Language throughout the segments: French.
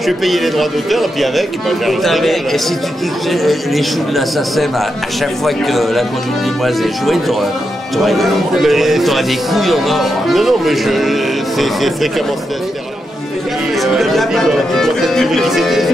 je vais payer les droits d'auteur, et puis avec, bah, j'ai un spectacle. et si tu touchais les choux de l'assassin à, à chaque fois que la conduite limoise est jouée, Mais- t'aurais des couilles en or. Non, non, mais je, c'est, fréquemment la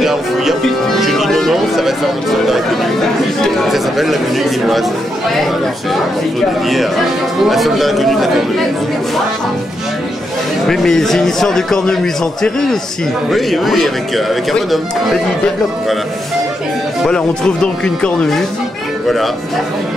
là, en fouillant, j'ai dit non, non, ça va faire notre soldat inconnu. Ça s'appelle la connu limoise. Voilà, C'est un morceau dédié à un soldat inconnu de la cornemuse. Oui, mais c'est une histoire de cornemuse enterrée aussi. Oui, oui, avec, euh, avec un bonhomme. Vas-y, développe. Voilà. Voilà, on trouve donc une cornemuse. Voilà.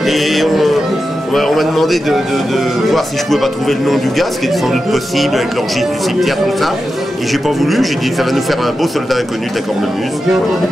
Et on, on m'a- demandé de, de- de voir si je pouvais pas trouver le nom du gars, ce qui est sans doute possible avec l'origine du cimetière, tout ça. Et j'ai pas voulu, j'ai dit ça va nous faire un beau soldat inconnu de la cornemuse.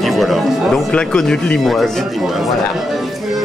Et voilà. Donc l'inconnu de Limoise. Voilà.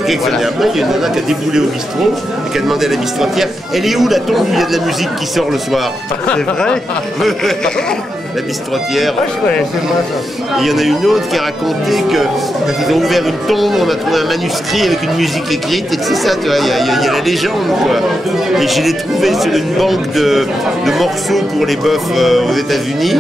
Et quelques années après, il y a une nana qui a déboulé au bistrot et qui a demandé à la bistrotière Elle est où la tombe? Où il y a de la musique qui sort le soir C'est vrai La bistrotière. Et il y en a une autre qui a raconté que quand ils ont ouvert une tombe, on a trouvé un manuscrit avec une musique écrite et que c'est ça, tu vois, il y, a- y y la légende quoi. Et je l'ai trouvé sur une banque de, de morceaux pour les bœufs euh, aux États-Unis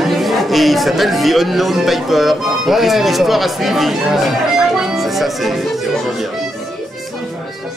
et il s'appelle The Unknown Piper. Donc l'histoire a suivi.